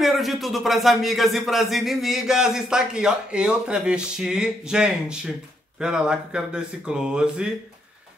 primeiro de tudo, para as amigas e para as inimigas, está aqui, ó, eu travesti. Gente, pera lá que eu quero dar esse close.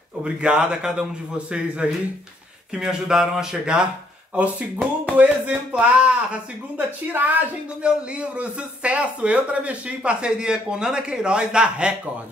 Obrigada a cada um de vocês aí que me ajudaram a chegar ao segundo exemplar, a segunda tiragem do meu livro, Sucesso, Eu Travesti, em parceria com Nana Queiroz, da Record.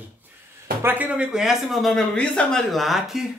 Para quem não me conhece, meu nome é Luísa Marilac.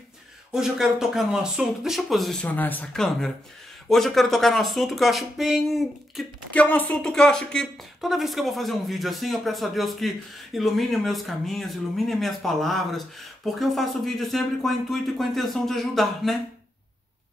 Hoje eu quero tocar num assunto, deixa eu posicionar essa câmera. Hoje eu quero tocar num assunto que eu acho bem. Que, que é um assunto que eu acho que toda vez que eu vou fazer um vídeo assim, eu peço a Deus que ilumine meus caminhos, ilumine minhas palavras, porque eu faço vídeo sempre com o intuito e com a intenção de ajudar, né?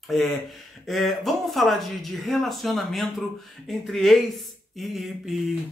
É, é, vamos falar de, de, relacionamento entre ex e, e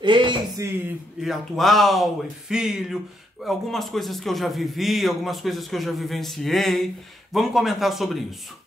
ex e, e atual e filho algumas coisas que eu já vivi, algumas coisas que eu já vivenciei. Vamos comentar sobre isso.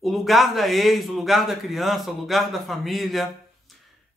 O lugar da ex, o lugar da criança, o lugar da família.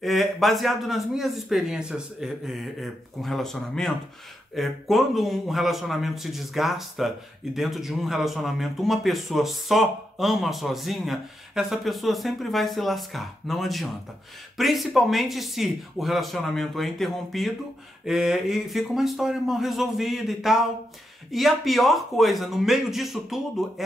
É, baseado nas minhas experiências é, é, é com relacionamento, é, quando um relacionamento se desgasta e dentro de um relacionamento uma pessoa só ama sozinha, essa pessoa sempre vai se lascar, não adianta. Principalmente se o relacionamento é interrompido é, e fica uma história mal resolvida e tal. E a pior coisa no meio disso tudo é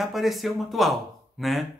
aparecer uma atual, né?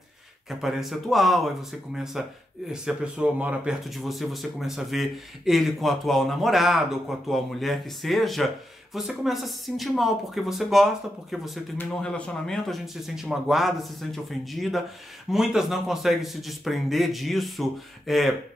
Que aparece atual, aí você começa se a pessoa mora perto de você, você começa a ver ele com o atual namorado ou com a atual mulher que seja, você começa a se sentir mal porque você gosta, porque você terminou um relacionamento, a gente se sente magoada, se sente ofendida. Muitas não conseguem se desprender disso. É,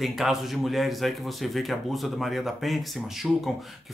tem casos de mulheres aí que você vê que abusa da Maria da Penha, que se machucam, que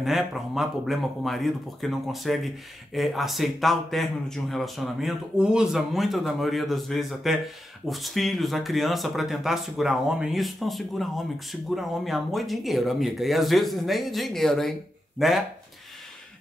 né, para arrumar problema com o marido porque não consegue é, aceitar o término de um relacionamento, usa muitas da maioria das vezes até os filhos, a criança para tentar segurar homem. Isso não segura homem, que segura homem é amor e dinheiro, amiga. E às vezes nem o dinheiro, hein? né?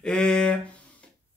É,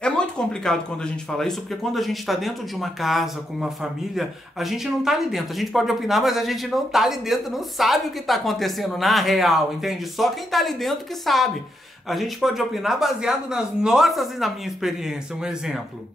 é muito complicado quando a gente fala isso, porque quando a gente está dentro de uma casa, com uma família, a gente não está ali dentro. A gente pode opinar, mas a gente não está ali dentro, não sabe o que está acontecendo na real, entende? Só quem está ali dentro que sabe. A gente pode opinar baseado nas nossas e na minha experiência. Um exemplo.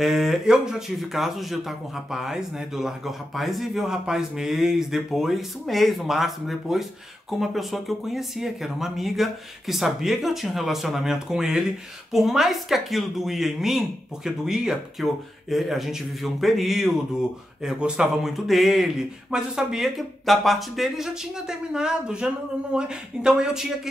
É, eu já tive casos de eu estar com o rapaz, né? De eu largar o rapaz e ver o rapaz mês depois, um mês no máximo depois, com uma pessoa que eu conhecia, que era uma amiga, que sabia que eu tinha um relacionamento com ele. Por mais que aquilo doía em mim, porque doía, porque eu, é, a gente vivia um período, eu gostava muito dele, mas eu sabia que da parte dele já tinha terminado, já não, não é. Então eu tinha que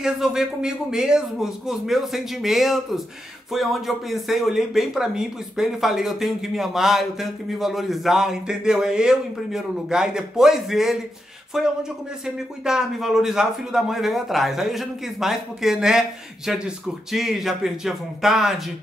resolver comigo mesmo, com os meus sentimentos. Foi onde eu pensei, olhei bem para mim, pro espelho e falei: eu tenho que me amar, eu tenho que me valorizar, entendeu? É eu em primeiro lugar e depois ele foi onde eu comecei a me cuidar, me valorizar. O filho da mãe veio atrás. Aí eu já não quis mais porque, né, já descurti, já perdi a vontade.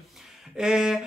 É,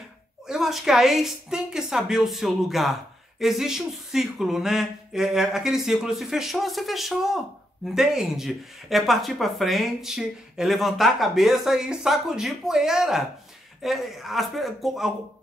eu acho que a ex tem que saber o seu lugar. Existe um círculo, né? É, é aquele círculo se fechou, se fechou. Entende? É partir para frente, é levantar a cabeça e sacudir poeira. É, as,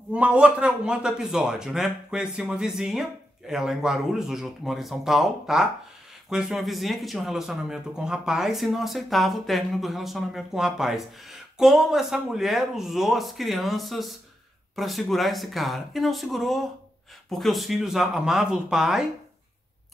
uma outra, um outro episódio, né? Conheci uma vizinha, ela é em Guarulhos, hoje eu moro em São Paulo, tá? Conheci uma vizinha que tinha um relacionamento com um rapaz e não aceitava o término do relacionamento com o rapaz. Como essa mulher usou as crianças para segurar esse cara? E não segurou. Porque os filhos amavam o pai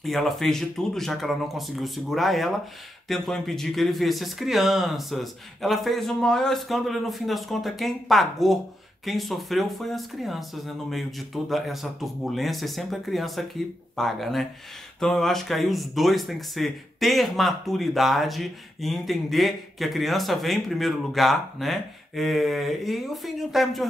e ela fez de tudo, já que ela não conseguiu segurar ela, tentou impedir que ele visse as crianças. Ela fez o maior escândalo e no fim das contas quem pagou quem sofreu foi as crianças, né? No meio de toda essa turbulência, é sempre a criança que paga, né? Então eu acho que aí os dois têm que ser ter maturidade e entender que a criança vem em primeiro lugar, né? É, e o fim de um término de um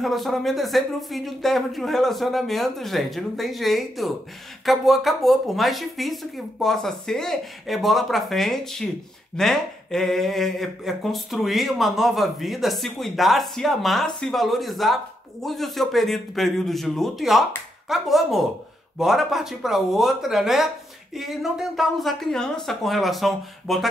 relacionamento é sempre o fim de um término de um relacionamento, gente. Não tem jeito. Acabou, acabou. Por mais difícil que possa ser, é bola pra frente né? É, é, é, construir uma nova vida, se cuidar, se amar, se valorizar. Use o seu período, período de luto e ó, acabou, amor. Bora partir para outra, né? E não tentar usar criança com relação, botar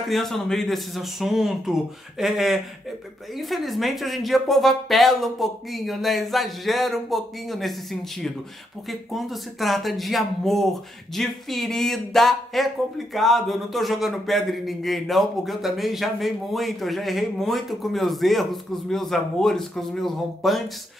criança no meio desses assuntos. É, é, é, infelizmente, hoje em dia o povo apela um pouquinho, né? exagera um pouquinho nesse sentido. Porque quando se trata de amor, de ferida, é complicado. Eu não estou jogando pedra em ninguém, não, porque eu também já amei muito, eu já errei muito com meus erros, com os meus amores, com os meus rompantes.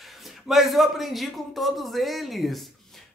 Mas eu aprendi com todos eles.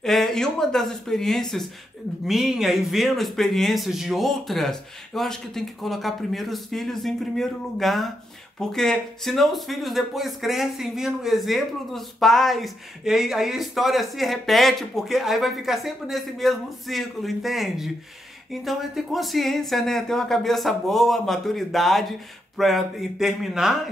É, e uma das experiências minha e vendo experiências de outras, eu acho que tem que colocar primeiro os filhos em primeiro lugar. Porque senão os filhos depois crescem vendo o exemplo dos pais, e aí, aí a história se repete, porque aí vai ficar sempre nesse mesmo círculo, entende? Então é ter consciência, né? Ter uma cabeça boa, maturidade para terminar,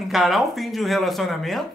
encarar o fim de um relacionamento,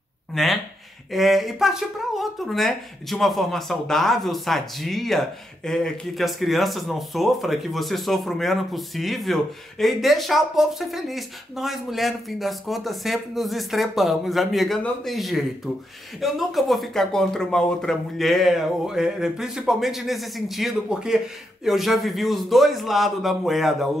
né? É, e partir para outro, né? De uma forma saudável, sadia, é, que, que as crianças não sofram, que você sofra o menos possível e deixar o povo ser feliz. Nós, mulher, no fim das contas, sempre nos estrepamos, amiga, não tem jeito. Eu nunca vou ficar contra uma outra mulher, é, principalmente nesse sentido, porque eu já vivi os dois lados da moeda, o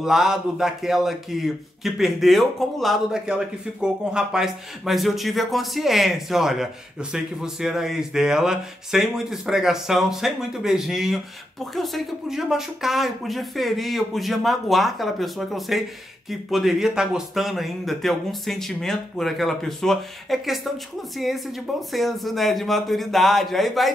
lado daquela que, que perdeu, como o lado daquela que ficou com o rapaz. Mas eu tive a consciência, olha, eu sei que você era ex dela, sem muita esfregação, sem muito beijinho, porque eu sei que eu podia machucar, eu podia ferir, eu podia magoar aquela pessoa que eu sei que poderia estar gostando ainda, ter algum sentimento por aquela pessoa. É questão de consciência, de bom senso, né? De maturidade. Aí vai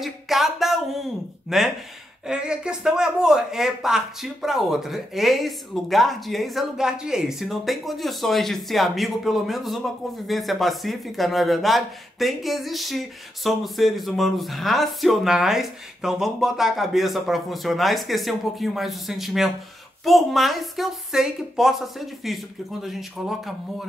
de cada um, né? É, a questão é, amor, é partir para outra. Ex, lugar de ex é lugar de ex. Se não tem condições de ser amigo, pelo menos uma convivência pacífica, não é verdade? Tem que existir. Somos seres humanos racionais, então vamos botar a cabeça para funcionar, esquecer um pouquinho mais do sentimento. Por mais que eu sei que possa ser difícil, porque quando a gente coloca amor,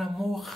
amor,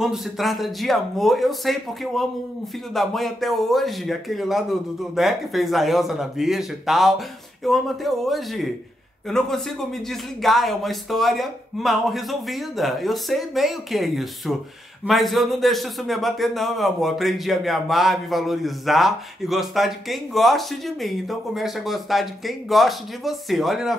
quando se trata de amor, eu sei porque eu amo um filho da mãe até hoje, aquele lá do, do, do né, que fez a Elsa na bicha e tal. Eu amo até hoje. Eu não consigo me desligar, é uma história mal resolvida. Eu sei bem o que é isso. Mas eu não deixo isso me abater, não, meu amor. Aprendi a me amar, me valorizar e gostar de quem goste de mim. Então comece a gostar de quem goste de você. Olhe na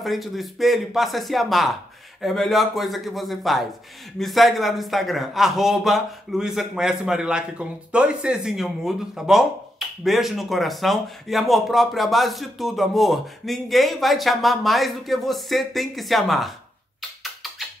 frente do espelho e passe a se amar. É a melhor coisa que você faz. Me segue lá no Instagram, arroba Luísa com S Marilac com dois Czinho mudo, tá bom? Beijo no coração e amor próprio é a base de tudo, amor. Ninguém vai te amar mais do que você tem que se amar.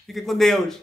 Fique com Deus.